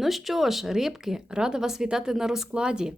Ну що ж, рибки, рада вас вітати на розкладі.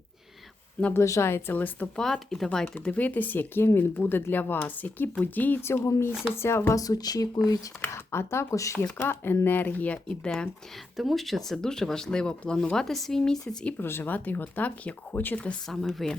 Наближається листопад, і давайте дивитись, яким він буде для вас, які події цього місяця вас очікують, а також яка енергія іде. Тому що це дуже важливо планувати свій місяць і проживати його так, як хочете саме ви.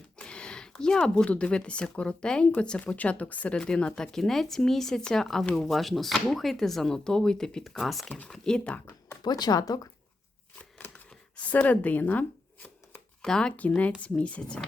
Я буду дивитися коротенько, це початок, середина та кінець місяця, а ви уважно слухайте, занотовуйте підказки. І так, початок, середина та кінець місяця.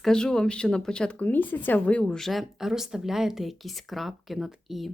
Скажу вам, що на початку місяця ви вже розставляєте якісь крапки над І.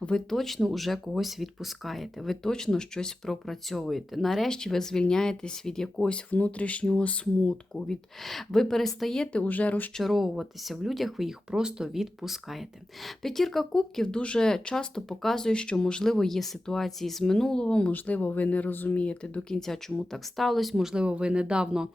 Ви точно вже когось відпускаєте, ви точно щось пропрацьовуєте. Нарешті ви звільняєтесь від якогось внутрішнього смутку. Від... Ви перестаєте вже розчаровуватися в людях, ви їх просто відпускаєте. П'ятірка кубків дуже часто показує, що, можливо, є ситуації з минулого, можливо, ви не розумієте до кінця, чому так сталося, можливо, ви недавно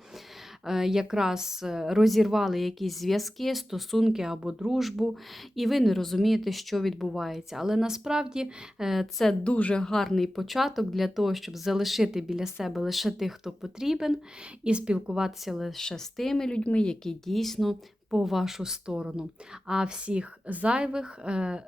якраз розірвали якісь зв'язки, стосунки або дружбу, і ви не розумієте, що відбувається. Але насправді це дуже гарний початок для того, щоб залишити біля себе лише тих, хто потрібен, і спілкуватися лише з тими людьми, які дійсно. По вашу сторону. А всіх зайвих,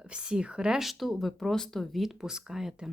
всіх решту ви просто відпускаєте.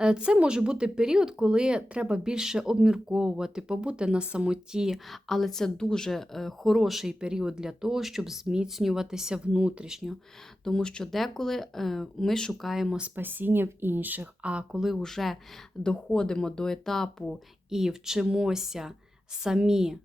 Е, це може бути період, коли треба більше обмірковувати, побути на самоті, але це дуже е, хороший період для того, щоб зміцнюватися внутрішньо. Тому що деколи е, ми шукаємо спасіння в інших, а коли вже доходимо до етапу і вчимося самі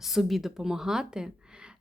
собі допомагати.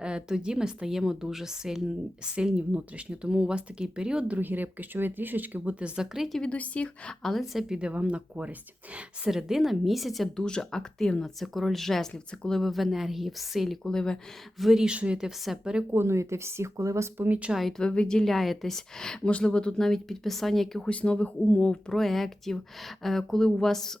Е, тоді ми стаємо дуже сильні сильні внутрішньо. Тому у вас такий період, другі рибки, що ви трішечки будете закриті від усіх, але це піде вам на користь. Середина місяця дуже активна. Це король жезлів, це коли ви в енергії, в силі, коли ви вирішуєте все, переконуєте всіх, коли вас помічають, ви виділяєтесь. Можливо, тут навіть підписання якихось нових умов, проєктів, е, коли у вас.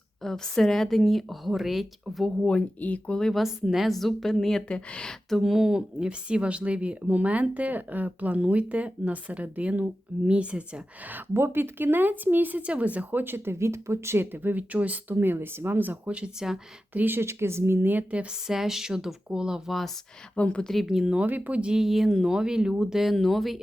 Е, всередині горить вогонь, і коли вас не зупинити. Тому всі важливі моменти е, плануйте на середину місяця. Бо під кінець місяця ви захочете відпочити, ви від чогось стомились, вам захочеться трішечки змінити все, що довкола вас. Вам потрібні нові події, нові люди, нові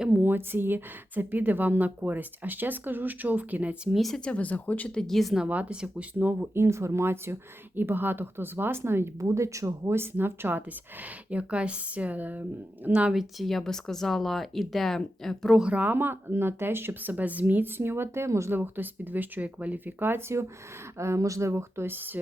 емоції. Це піде вам на користь. А ще скажу, що в кінець місяця ви захочете дізнаватися якусь нову інформацію, і багато хто з вас навіть буде чогось навчатись. Якась, е, навіть, я би сказала, іде е, програма на те, щоб себе зміцнювати. Можливо, хтось підвищує кваліфікацію, е, можливо, хтось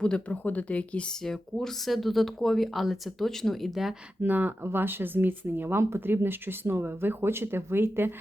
буде проходити якісь курси додаткові, але це точно йде на ваше зміцнення. Вам потрібне щось нове. Ви хочете вийти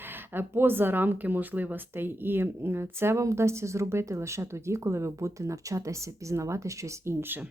поза рамки можливостей. І це вам вдасться зробити лише тоді, коли ви будете навчатися пізнавати щось інше.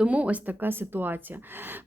Тому ось така ситуація.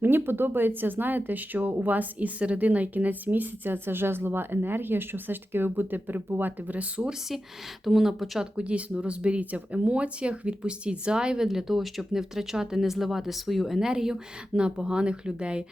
Мені подобається, знаєте, що у вас і середина, і кінець місяця це жезлова енергія, що все ж таки ви будете перебувати в ресурсі. Тому на початку дійсно розберіться в емоціях, відпустіть зайве для того, щоб не втрачати, не зливати свою енергію на поганих людей.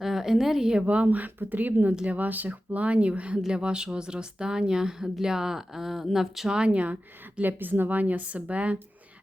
Е, енергія вам потрібна для ваших планів, для вашого зростання, для е, навчання, для пізнавання себе.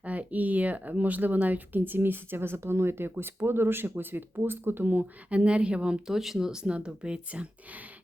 Е, і, можливо, навіть в кінці місяця ви заплануєте якусь подорож, якусь відпустку, тому енергія вам точно знадобиться.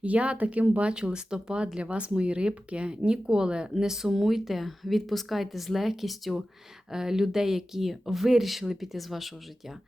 Я таким бачу листопад для вас, мої рибки. Ніколи не сумуйте, відпускайте з легкістю людей, які вирішили піти з вашого життя.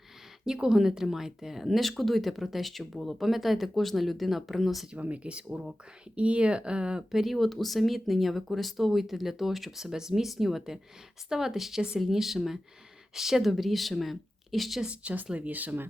Нікого не тримайте, не шкодуйте про те, що було. Пам'ятайте, кожна людина приносить вам якийсь урок. І е, період усамітнення використовуйте для того, щоб себе зміцнювати, ставати ще сильнішими, ще добрішими і ще щасливішими.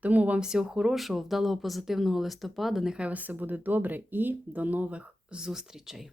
Тому вам всього хорошого, вдалого позитивного листопада. Нехай вас все буде добре і до нових зустрічей!